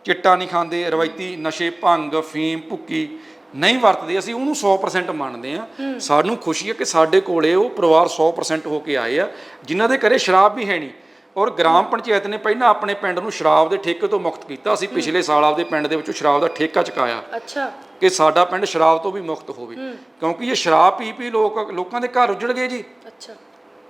ਚਿੱਟਾ ਨਹੀਂ ਖਾਂਦੇ ਰਵਾਇਤੀ ਨਸ਼ੇ ਭੰਗ ਫੀਮ ਭੁੱਕੀ ਨਹੀਂ ਵਰਤਦੇ ਅਸੀਂ ਉਹਨੂੰ 100% ਮੰਨਦੇ ਆ ਸਾਨੂੰ ਖੁਸ਼ੀ ਹੈ ਕਿ ਸਾਡੇ ਕੋਲੇ ਉਹ ਪਰਿਵਾਰ 100% ਹੋ ਕੇ ਆਏ ਆ ਜਿਨ੍ਹਾਂ ਦੇ ਘਰੇ ਸ਼ਰਾਬ ਵੀ ਹੈ ਨਹੀਂ। ਔਰ ਗ੍ਰਾਮ ਪੰਚਾਇਤ ਨੇ ਪਹਿਲਾਂ ਆਪਣੇ ਪਿੰਡ ਨੂੰ ਸ਼ਰਾਬ ਦੇ ਠੇਕੇ ਤੋਂ ਮੁਕਤ ਕੀਤਾ। ਅਸੀਂ ਪਿਛਲੇ ਸਾਲ ਆਪਦੇ ਪਿੰਡ ਦੇ ਵਿੱਚੋਂ ਸ਼ਰਾਬ ਦਾ ਠੇਕਾ ਚੁਕਾਇਆ। ਅੱਛਾ। ਕਿ ਸਾਡਾ ਪਿੰਡ ਸ਼ਰਾਬ ਤੋਂ ਵੀ ਮੁਕਤ ਹੋਵੇ। ਕਿਉਂਕਿ ਇਹ ਸ਼ਰਾਬ ਪੀ ਪੀ ਲੋਕ ਲੋਕਾਂ ਦੇ ਘਰ ਉਜੜ ਗਏ ਜੀ। ਅੱਛਾ।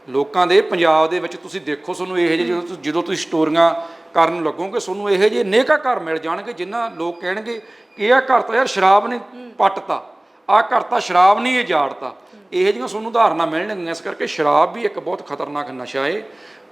ਲੋਕਾਂ ਦੇ ਪੰਜਾਬ ਦੇ ਵਿੱਚ ਤੁਸੀਂ ਦੇਖੋ ਤੁਹਾਨੂੰ ਇਹੋ ਜਿਹੇ ਜਦੋਂ ਤੁਸੀਂ- ਜਦੋਂ ਤੁਸੀਂ ਸਟੋਰੀਆਂ ਕਰਨ ਲੱਗੋਗੇ, ਤੁਹਾਨੂੰ ਇਹੋ ਜਿਹੇ ਨੇਕਾ ਘਰ ਮਿਲ ਜਾਣਗੇ ਜਿਨ੍ਹਾਂ ਲੋਕ ਕਹਿਣਗੇ ਕਿ ਇਹ ਘਰ ਤਾਂ ਯਾਰ ਸ਼ਰਾਬ ਨੇ ਪੱਟਤਾ। ਆਹ ਘਰ ਤਾਂ ਸ਼ਰਾਬ ਨਹੀਂ ਇਹ ਜਾੜਤਾ ਇਹੋ ਜਿਹੀਆਂ ਤੁਹਾਨੂੰ ਉਦਾਹਰਨਾਂ ਮਿਲਣਗੀਆਂ, ਇਸ ਕਰਕੇ ਸ਼ਰਾਬ ਵੀ ਇੱਕ ਬਹੁਤ ਖਤਰਨਾਕ ਨਸ਼ਾ ਏ।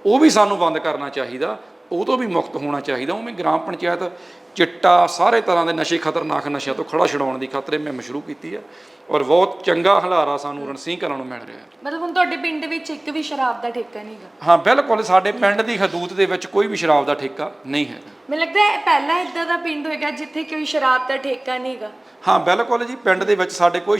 ਉਹ ਵੀ ਸਾਨੂੰ ਬੰਦ ਕਰਨਾ ਚਾਹੀਦਾ। ਉਹ ਤੋਂ ਵੀ ਮੁਕਤ ਹੋਣਾ ਚਾਹੀਦਾ ਉਵੇਂ ਗ੍ਰਾਮ ਪੰਚਾਇਤ ਚਿੱਟਾ ਸਾਰੇ ਤਰ੍ਹਾਂ ਦੇ ਨਸ਼ੇ ਖਤਰਨਾਕ ਨਸ਼ਿਆਂ ਤੋਂ ਖੜਾ ਛਡਾਉਣ ਦੀ ਖਾਤਰ ਇਹ ਮੁਹਿੰਮ ਸ਼ੁਰੂ ਕੀਤੀ ਹੈ ਔਰ ਬਹੁਤ ਚੰਗਾ ਹਲਾਰਾ ਸਾਨੂੰ ਰਣਸੀਂਹ ਕਲਾਂ ਨੂੰ ਮਿਲ ਰਿਹਾ ਹੈ। ਮਤਲਬ ਹੁਣ ਤੁਹਾਡੇ ਪਿੰਡ ਵਿੱਚ ਇੱਕ ਵੀ ਸ਼ਰਾਬ ਦਾ ਠੇਕਾ ਨਹੀਂਗਾ ਹਾਂ ਬਿਲਕੁਲ ਸਾਡੇ ਪਿੰਡ ਦੀ ਹਦੂਦ ਦੇ ਵਿੱਚ ਕੋਈ ਵੀ ਸ਼ਰਾਬ ਦਾ ਠੇਕਾ ਨਹੀਂ ਹੈ। ਮੈਨੂੰ ਲੱਗਦਾ ਹੈ ਪਹਿਲਾ ਇਦਾਂ ਦਾ ਪਿੰਡ ਹੋਏਗਾ ਜਿੱਥੇ ਕੋਈ ਸ਼ਰਾਬ ਦਾ ਠੇਕਾ ਨਹੀਂਗਾ ਹਾਂ ਬਿਲਕੁਲ ਜੀ ਪਿੰਡ ਦੇ ਵਿੱਚ ਸਾਡੇ ਕੋਈ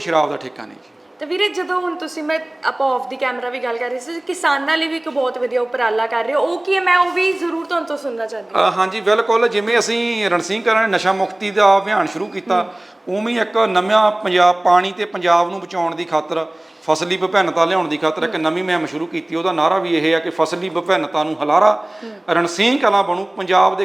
ਸ਼ਰਾਬ ਦਾ ਠੇਕਾ ਨਹੀਂ ਜੀ। ਤੇ ਵੀਰੇ ਜਦੋਂ ਹੁਣ ਤੁਸੀਂ ਮੈਂ ਆਪਾਂ ਆਫ ਦੀ ਕੈਮਰਾ ਵੀ ਗੱਲ ਕਰ ਰਹੇ ਸੀ ਕਿਸਾਨਾਂ ਲਈ ਵੀ ਇੱਕ ਬਹੁਤ ਵਧੀਆ ਉਪਰਾਲਾ ਕਰ ਰਹੇ ਹੋ। ਉਹ ਕੀ ਹੈ? ਮੈਂ ਉਹ ਵੀ ਜ਼ਰੂਰ ਤੁਹਾਨੂੰ ਤੋਂ ਸੁਣਨਾ ਚਾਹੁੰਦੀ ਹਾਂ। ਅ, ਹਾਂਜੀ ਬਿਲਕੁਲ। ਜਿਵੇਂ ਅਸੀਂ ਰਣਸੀਂਹ ਕਲਾਂ ਨੇ ਨਸ਼ਾ ਮੁਕਤੀ ਦਾ ਅਭਿਆਨ ਸ਼ੁਰੂ ਕੀਤਾ ਉਵੇਂ ਹੀ ਇੱਕ ਨਵਾਂ ਪੰਜਾਬ ਪਾਣੀ ਤੇ ਪੰਜਾਬ ਨੂੰ ਬਚਾਉਣ ਦੀ ਖਾਤਰ ਫਸਲੀ ਵਿਭਿੰਨਤਾ ਲਿਆਉਣ ਦੀ ਖਾਤਰ ਇੱਕ ਨਵੀਂ ਮੁਹਿੰਮ ਸ਼ੁਰੂ ਕੀਤੀ। ਉਹਦਾ ਨਾਰਾ ਵੀ ਇਹ ਹੈ ਕਿ ਫਸਲੀ ਵਿਭਿੰਨਤਾ ਨੂੰ ਹਲਾਰਾ ਰਣਸੀਂਹ ਕਲਾਂ ਬਣੂ ਪੰਜਾਬ ਦੇ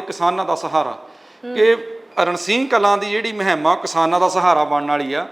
ਕਿਸਾਨਾਂ ਦਾ ਸਹਾਰਾ। ਕਿ ਰਣਸੀਂਹ ਕਲਾਂ ਦੀ ਜਿਹੜੀ ਮੁਹਿੰਮ ਆ ਕਿਸਾਨਾਂ ਦਾ ਸਹਾਰਾ ਬਣਨ ਵਾਲੀ ਆ।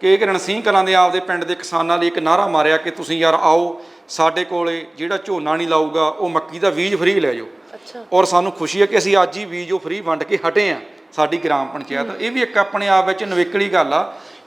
ਕਿ ਇੱਕ ਰਣਸੀਂਹ ਕਲਾਂ ਦੇ ਆਪਦੇ ਪਿੰਡ ਦੇ ਕਿਸਾਨਾਂ ਲਈ ਇੱਕ ਨਾਰਾ ਮਾਰਿਆ ਕਿ ਤੁਸੀਂ ਯਾਰ ਆਓ ਸਾਡੇ ਕੋਲੇ ਜਿਹੜਾ ਝੋਨਾ ਨਹੀਂ ਲਾਊਗਾ ਉਹ ਮੱਕੀ ਦਾ ਬੀਜ ਫ੍ਰੀ ਲੈ ਜਾਓ। ਅੱਛਾ। ਔਰ ਸਾਨੂੰ ਖੁਸ਼ੀ ਹੈ ਕਿ ਅਸੀਂ ਅੱਜ ਹੀ ਬੀਜ ਉਹ ਫ੍ਰੀ ਵੰਡ ਕੇ ਹਟੇ ਆ ਸਾਡੀ ਗ੍ਰਾਮ ਪੰਚਾਇਤ। ਇਹ ਵੀ ਇੱਕ ਆਪਣੇ ਆਪ ਵਿੱਚ ਨਵੇਕਲੀ ਗੱਲ ਆ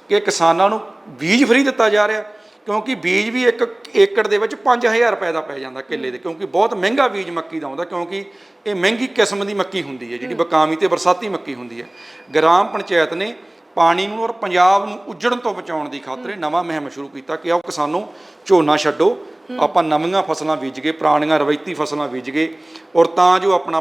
ਕਿ ਕਿਸਾਨਾਂ ਨੂੰ ਬੀਜ ਫ੍ਰੀ ਦਿੱਤਾ ਜਾ ਰਿਹਾ ਕਿਉਂਕਿ ਬੀਜ ਵੀ ਇੱਕ ਏਕੜ ਦੇ ਵਿੱਚ 5000 ਰੁਪਏ ਦਾ ਪੈ ਜਾਂਦਾ ਕਿੱਲੇ ਦੇ ਕਿਉਂਕਿ ਬਹੁਤ ਮਹਿੰਗਾ ਬੀਜ ਮੱਕੀ ਦਾ ਆਉਂਦਾ ਕਿਉਂਕਿ ਇਹ ਮਹਿੰਗੀ ਕਿਸਮ ਦੀ ਮੱਕੀ ਹੁੰਦੀ ਹੈ ਜਿਹੜੀ ਬਕਾਮੀ ਤੇ ਬਰਸਾਤੀ ਮੱਕੀ ਹੁੰਦੀ ਹੈ। ਗ੍ਰਾਮ ਪੰਚਾਇਤ ਨੇ ਪਾਣੀ ਨੂੰ ਔਰ ਪੰਜਾਬ ਨੂੰ ਉੱਜੜਨ ਤੋਂ ਬਚਾਉਣ ਦੀ ਖਾਤਰ ਇਹ ਨਵਾਂ ਮੁਹਿੰਮ ਸ਼ੁਰੂ ਕੀਤਾ ਕਿ ਆਓ ਕਿਸਾਨੋ ਝੋਨਾ ਛੱਡੋ। ਆਪਾਂ ਨਵੀਆਂ ਫਸਲਾਂ ਬੀਜ ਗਏ ਪੁਰਾਣੀਆਂ ਰਵਾਇਤੀ ਫਸਲਾਂ ਬੀਜ ਗਏ ਔਰ ਤਾਂ ਜੋ ਆਪਣਾ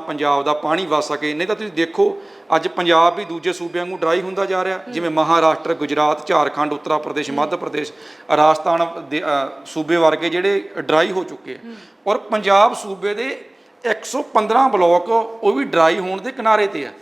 ਪੰਜਾਬ ਦਾ ਪਾਣੀ ਵਸ ਸਕੇ। ਨਹੀਂ ਤਾਂ ਤੁਸੀਂ ਦੇਖੋ ਅੱਜ ਪੰਜਾਬ ਵੀ ਦੂਜੇ ਸੂਬਿਆਂ ਨੂੰ ਡਰਾਈ ਹੁੰਦਾ ਜਾ ਰਿਹਾ। ਜਿਵੇਂ ਮਹਾਰਾਸ਼ਟਰ ਗੁਜਰਾਤ ਝਾਰਖੰਡ ਉੱਤਰ ਪ੍ਰਦੇਸ਼ ਮੱਧ ਪ੍ਰਦੇਸ਼ ਰਾਜਸਥਾਨ ਦੇ, ਸੂਬੇ ਵਰਗੇ ਜਿਹੜੇ ਡਰਾਈ ਹੋ ਚੁੱਕੇ ਆ। ਔਰ ਪੰਜਾਬ ਸੂਬੇ ਦੇ 115 ਬਲਾਕ ਉਹ ਵੀ ਡਰਾਈ ਹੋਣ ਦੇ ਕਿਨਾਰੇ ਤੇ ਆ।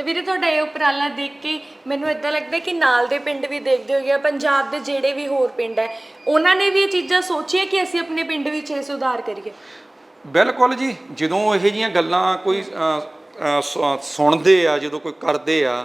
ਤੇ ਵੀਰੇ ਤੁਹਾਡਾ ਇਹ ਉਪਰਾਲਾ ਦੇਖ ਕੇ ਮੈਨੂੰ ਇਦਾਂ ਲੱਗਦਾ ਕਿ ਨਾਲ ਦੇ ਪਿੰਡ ਵੀ ਦੇਖਦੇ ਹੋਗੇ ਪੰਜਾਬ ਦੇ ਜਿਹੜੇ ਵੀ ਹੋਰ ਪਿੰਡ ਹੈ ਉਹਨਾਂ ਨੇ ਵੀ ਇਹ ਚੀਜ਼ਾਂ ਸੋਚੀਆਂ ਕਿ ਅਸੀਂ ਆਪਣੇ ਪਿੰਡ ਵਿੱਚ ਇਹ ਸੁਧਾਰ ਕਰੀਏ? ਬਿਲਕੁਲ ਜੀ ਜਦੋਂ ਇਹੋ ਜੀਆਂ ਗੱਲਾਂ ਕੋਈ ਸੁਣਦੇ ਆ ਜਦੋਂ ਕੋਈ ਕਰਦੇ ਆ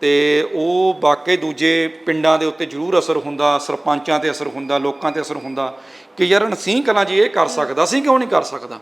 ਤੇ ਉਹ ਬਾਕੀ ਦੂਜੇ ਪਿੰਡਾਂ ਦੇ ਉੱਤੇ ਜ਼ਰੂਰ ਅਸਰ ਹੁੰਦਾ ਸਰਪੰਚਾਂ ਤੇ ਅਸਰ ਹੁੰਦਾ ਲੋਕਾਂ ਤੇ ਅਸਰ ਹੁੰਦਾ ਕਿ ਯਾਰ ਨਸੀਹ ਕਲਾਂ ਜੀ ਇਹ ਕਰ ਸਕਦਾ ਸੀ ਕਿਉਂ ਨਹੀਂ ਕਰ ਸਕਦਾ?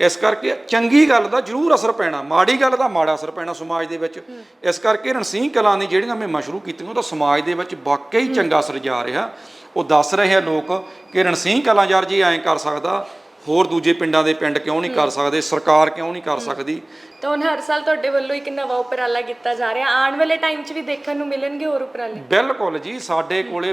ਇਸ ਕਰਕੇ ਚੰਗੀ ਗੱਲ ਦਾ ਜ਼ਰੂਰ ਅਸਰ ਪੈਣਾ ਮਾੜੀ ਗੱਲ ਦਾ ਮਾੜਾ ਅਸਰ ਪੈਣਾ ਸਮਾਜ ਦੇ ਵਿੱਚ। ਇਸ ਕਰਕੇ ਰਣਸੀਂਹ ਕਲਾਂ ਨੇ ਜਿਹੜੀਆਂ ਮੁਹਿੰਮਾਂ ਸ਼ੁਰੂ ਕੀਤੀਆਂ ਉਹਦਾ ਸਮਾਜ ਦੇ ਵਿੱਚ ਵਾਕਈ ਚੰਗਾ ਅਸਰ ਜਾ ਰਿਹਾ। ਉਹ ਦੱਸ ਰਹੇ ਆ ਲੋਕ ਕਿ ਰਣਸੀਂਹ ਕਲਾਂ ਯਾਰ ਜੀ ਐਂ ਕਰ ਸਕਦਾ ਹੋਰ ਦੂਜੇ ਪਿੰਡਾਂ ਦੇ ਪਿੰਡ ਕਿਉਂ ਨਹੀਂ ਕਰ ਸਕਦੇ ਸਰਕਾਰ ਕਿਉਂ ਨਹੀਂ ਕਰ ਸਕਦੀ? ਤਾਂ ਹੁਣ ਹਰ ਸਾਲ ਤੁਹਾਡੇ ਵੱਲੋਂ ਇੱਕ ਨਵਾਂ ਉਪਰਾਲਾ ਕੀਤਾ ਜਾ ਰਿਹਾ ਆਉਣ ਵਾਲੇ ਟਾਈਮ 'ਚ ਵੀ ਦੇਖਣ ਨੂੰ ਮਿਲਣਗੇ ਹੋਰ ਉਪਰਾਲੇ? ਬਿਲਕੁਲ ਜੀ ਸਾਡੇ ਕੋਲੇ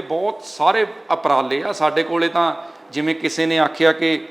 ਬਹੁਤ ਸਾਰੇ ਉਪਰਾਲੇ ਆ। ਸਾਡੇ ਕੋਲੇ ਤਾਂ ਜਿਵੇਂ ਕਿਸੇ ਨੇ ਆਖਿਆ ਕਿ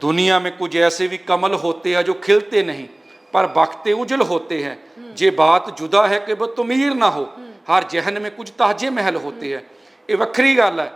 ਦੁਨੀਆ में कुछ ऐसे भी कमल होते हैं जो खिलते नहीं पर बखते उजल होते हैं ये बात जुदा है कि वो तुमीर ना हो हर जहन में कुछ ताजे महल होते हैं ਇਹ ਵੱਖਰੀ ਗੱਲ ਹੈ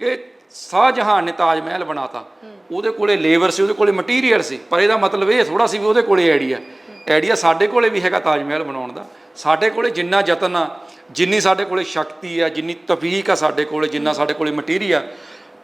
ਕਿ ਸ਼ਾਹਜਹਾਨ ਨੇ ਤਾਜ ਮਹਿਲ ਬਣਾਤਾ ਉਹਦੇ ਕੋਲੇ ਲੇਬਰ ਸੀ ਉਹਦੇ ਕੋਲੇ ਮਟੀਰੀਅਲ ਸੀ ਪਰ ਇਹਦਾ ਮਤਲਬ ਇਹ ਥੋੜਾ ਸੀ ਵੀ ਉਹਦੇ ਕੋਲੇ ਆਈਡੀਆ ਆਈਡੀਆ ਸਾਡੇ ਕੋਲੇ ਵੀ ਹੈਗਾ ਤਾਜ ਮਹਿਲ ਬਣਾਉਣ ਦਾ ਸਾਡੇ ਕੋਲੇ ਜਿੰਨਾ ਯਤਨ ਆ ਜਿੰਨੀ ਸਾਡੇ ਕੋਲੇ ਸ਼ਕਤੀ ਆ ਜਿੰਨੀ ਤਫੀਕ ਆ ਸਾਡੇ ਕੋਲੇ ਜਿੰਨਾ ਸਾਡੇ ਕੋਲੇ ਮਟੀਰੀਅਲ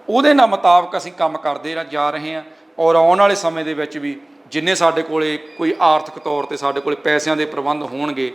ਉਹਦੇ ਨਾਲ ਮੁਤਾਬਕ ਅਸੀਂ ਕੰਮ ਕਰਦੇ ਰ- ਜਾ ਰਹੇ ਹਾਂ ਔਰ ਆਉਣ ਵਾਲੇ ਸਮੇਂ ਦੇ ਵਿੱਚ ਵੀ ਜਿੰਨੇ ਸਾਡੇ ਕੋਲੇ ਕੋਈ ਆਰਥਿਕ ਤੌਰ ਤੇ ਸਾਡੇ ਕੋਲੇ ਪੈਸਿਆਂ ਦੇ ਪ੍ਰਬੰਧ ਹੋਣਗੇ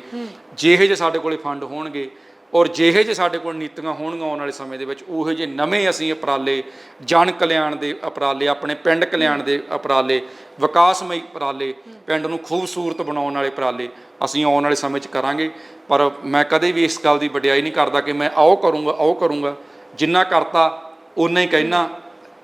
ਜਿਹੇ ਜੇ ਸਾਡੇ ਕੋਲੇ ਫੰਡ ਹੋਣਗੇ ਔਰ ਜਿਹੇ ਜੇ ਸਾਡੇ ਕੋਲ ਨੀਤੀਆਂ ਹੋਣਗੀਆਂ ਆਉਣ ਵਾਲੇ ਸਮੇਂ ਦੇ ਵਿੱਚ ਉਹੋ ਜਿਹੇ ਨਵੇਂ ਅਸੀਂ ਉਪਰਾਲੇ ਜਨ ਕਲਿਆਣ ਦੇ ਉਪਰਾਲੇ ਆਪਣੇ ਪਿੰਡ ਕਲਿਆਣ ਦੇ ਉਪਰਾਲੇ ਵਿਕਾਸਮਈ ਉਪਰਾਲੇ ਪਿੰਡ ਨੂੰ ਖੂਬਸੂਰਤ ਬਣਾਉਣ ਵਾਲੇ ਉਪਰਾਲੇ ਅਸੀਂ ਆਉਣ ਵਾਲੇ ਸਮੇਂ 'ਚ ਕਰਾਂਗੇ। ਪਰ ਮੈਂ ਕਦੇ ਵੀ ਇਸ ਗੱਲ ਦੀ ਵਡਿਆਈ ਨਹੀਂ ਕਰਦਾ ਕਿ ਮੈਂ ਆਓ ਕਰੂੰਗਾ ਆਓ ਕਰੂੰਗਾ। ਜਿੰਨਾ ਕਰਤਾ ਉਨਾ ਹੀ ਕਹਿਣਾ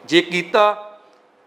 ਜੇ ਕੀਤਾ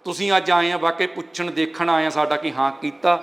ਤੁਸੀਂ ਅੱਜ ਆਏ ਆ ਵਾਕਈ ਪੁੱਛਣ ਦੇਖਣ ਆਏ ਆ ਸਾਡਾ ਕਿ ਹਾਂ ਕੀਤਾ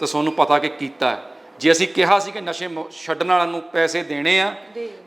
ਤਾਂ ਤੁਹਾਨੂੰ ਪਤਾ ਕਿ ਕੀਤਾ ਜੇ ਅਸੀਂ ਕਿਹਾ ਸੀ ਕਿ ਨਸ਼ੇ ਛੱਡਣ ਵਾਲਿਆਂ ਨੂੰ ਪੈਸੇ ਦੇਣੇ ਆ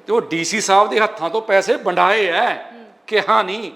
ਤੇ ਉਹ ਡੀਸੀ ਸਾਹਿਬ ਦੇ ਹੱਥਾਂ ਤੋਂ ਪੈਸੇ ਵੰਡਾਏ ਐ। ਕਿਹਾ ਨਹੀਂ।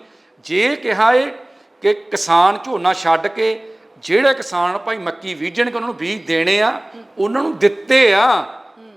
ਜੇ ਕਿਹਾ ਏ ਕਿ ਕਿਸਾਨ ਝੋਨਾ ਛੱਡ ਕੇ ਜਿਹੜੇ ਕਿਸਾਨ ਭਾਈ ਮੱਕੀ ਬੀਜਣਗੇ ਉਹਨਾਂ ਨੂੰ ਬੀਜ ਦੇਣੇ ਆ ਉਹਨਾਂ ਨੂੰ ਦਿੱਤੇ ਆ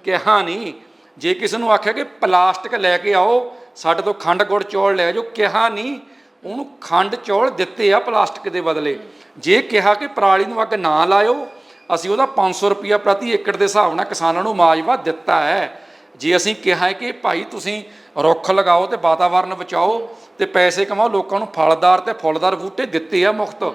ਕਿਹਾ ਨਹੀਂ। ਜੇ ਕਿਸੇ ਨੂੰ ਆਖਿਆ ਕਿ ਪਲਾਸਟਿਕ ਲੈ ਕੇ ਆਓ ਸਾਡੇ ਤੋਂ ਖੰਡ ਗੁੜ ਚੌਲ ਲੈ ਜਾਓ ਕਿਹਾ ਨਹੀਂ। ਉਹਨੂੰ ਖੰਡ ਚੌਲ ਦਿੱਤੇ ਆ ਪਲਾਸਟਿਕ ਦੇ ਬਦਲੇ। ਜੇ ਕਿਹਾ ਕਿ ਪਰਾਲੀ ਨੂੰ ਅੱਗ ਨਾ ਲਾਇਓ, ਅਸੀਂ ਉਹਦਾ 500 ਰੁਪਿਆ ਪ੍ਰਤੀ ਏਕੜ ਦੇ ਹਿਸਾਬ ਨਾਲ ਕਿਸਾਨਾਂ ਨੂੰ ਮਾਜਵਾ ਦਿੱਤਾ ਹੈ। ਜੇ ਅਸੀਂ ਕਿਹਾ ਹੈ ਕਿ ਭਾਈ ਤੁਸੀਂ ਰੁੱਖ ਲਗਾਓ ਤੇ ਵਾਤਾਵਰਨ ਬਚਾਓ ਤੇ ਪੈਸੇ ਕਮਾਓ, ਲੋਕਾਂ ਨੂੰ ਫਲਦਾਰ ਤੇ ਫੁੱਲਦਾਰ ਬੂਟੇ ਦਿੱਤੇ ਆ ਮੁਫਤ।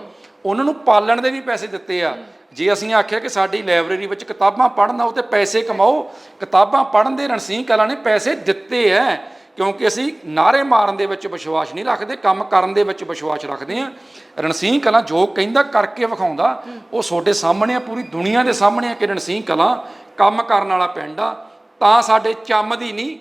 ਉਹਨਾਂ ਨੂੰ ਪਾਲਣ ਦੇ ਵੀ ਪੈਸੇ ਦਿੱਤੇ ਆ। ਜੇ ਅਸੀਂ ਆਖਿਆ ਕਿ ਸਾਡੀ ਲਾਇਬ੍ਰੇਰੀ ਵਿੱਚ ਕਿਤਾਬਾਂ ਪੜ੍ਹਨ ਆਓ ਤੇ ਪੈਸੇ ਕਮਾਓ, ਕਿਤਾਬਾਂ ਪੜ੍ਹਨ ਦੇ ਰਣਸੀਂਹ ਕਲਾ ਨੇ ਪੈਸੇ ਦਿੱਤੇ ਐ ਕਿਉਂਕਿ ਅਸੀਂ ਨਾਰੇ ਮਾਰਨ ਦੇ ਵਿੱਚ ਵਿਸ਼ਵਾਸ ਨਹੀਂ ਰੱਖਦੇ, ਕੰਮ ਕਰਨ ਦੇ ਵਿੱਚ ਵਿਸ਼ਵਾਸ ਰੱਖਦੇ ਆ ਰਣਸੀਂਹ ਕਲਾ ਜੋ ਕਹਿੰਦਾ ਕਰਕੇ ਵਿਖਾਉਂਦਾ, ਉਹ ਤੁਹਾਡੇ ਸਾਹਮਣੇ ਆ, ਪੂਰੀ ਦੁਨੀਆ ਦੇ ਸਾਹਮਣੇ ਆ ਕਿ ਰਣਸੀਂਹ ਕਲਾ ਕੰਮ ਕਰਨ ਵਾਲਾ ਪਿੰਡ ਆ। ਤਾਂ ਸਾਡੇ ਚੰਮ ਦੀ ਨਹੀਂ,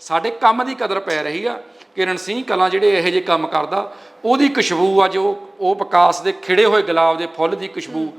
ਸਾਡੇ ਕੰਮ ਦੀ ਕਦਰ ਪੈ ਰਹੀ ਆ ਕਿਰਨ ਸਿੰਘ ਕਲਾਂ ਜਿਹੜੇ ਇਹੋ ਜਿਹੇ ਕੰਮ ਕਰਦਾ। ਉਹਦੀ ਖੁਸ਼ਬੂ ਆ ਜੋ ਉਹ ਵਿਕਾਸ ਦੇ ਖਿੜੇ ਹੋਏ ਗੁਲਾਬ ਦੇ ਫੁੱਲ ਦੀ ਖੁਸ਼ਬੂ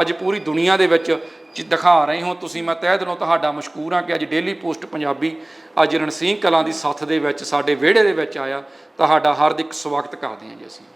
ਅੱਜ ਪੂਰੀ ਦੁਨੀਆ ਦੇ ਵਿੱਚ ਦਿਖਾ ਰਹੇ ਹੋ। ਤੁਸੀਂ ਮੈਂ ਤਹਿ ਦਿਲੋਂ ਤੁਹਾਡਾ ਮਸ਼ਕੂਰ ਹਾਂ ਕਿ ਅੱਜ ਡੇਲੀ ਪੋਸਟ ਪੰਜਾਬੀ, ਅੱਜ ਰਣਸੀਂਹ ਕਲਾਂ ਦੀ ਸੱਥ ਦੇ ਵਿੱਚ, ਸਾਡੇ ਵਿਹੜੇ ਦੇ ਵਿੱਚ ਆਇਆ। ਤੁਹਾਡਾ ਹਾਰਦਿਕ ਸਵਾਗਤ ਕਰਦੇ ਹਾਂ ਜੀ ਅਸੀਂ।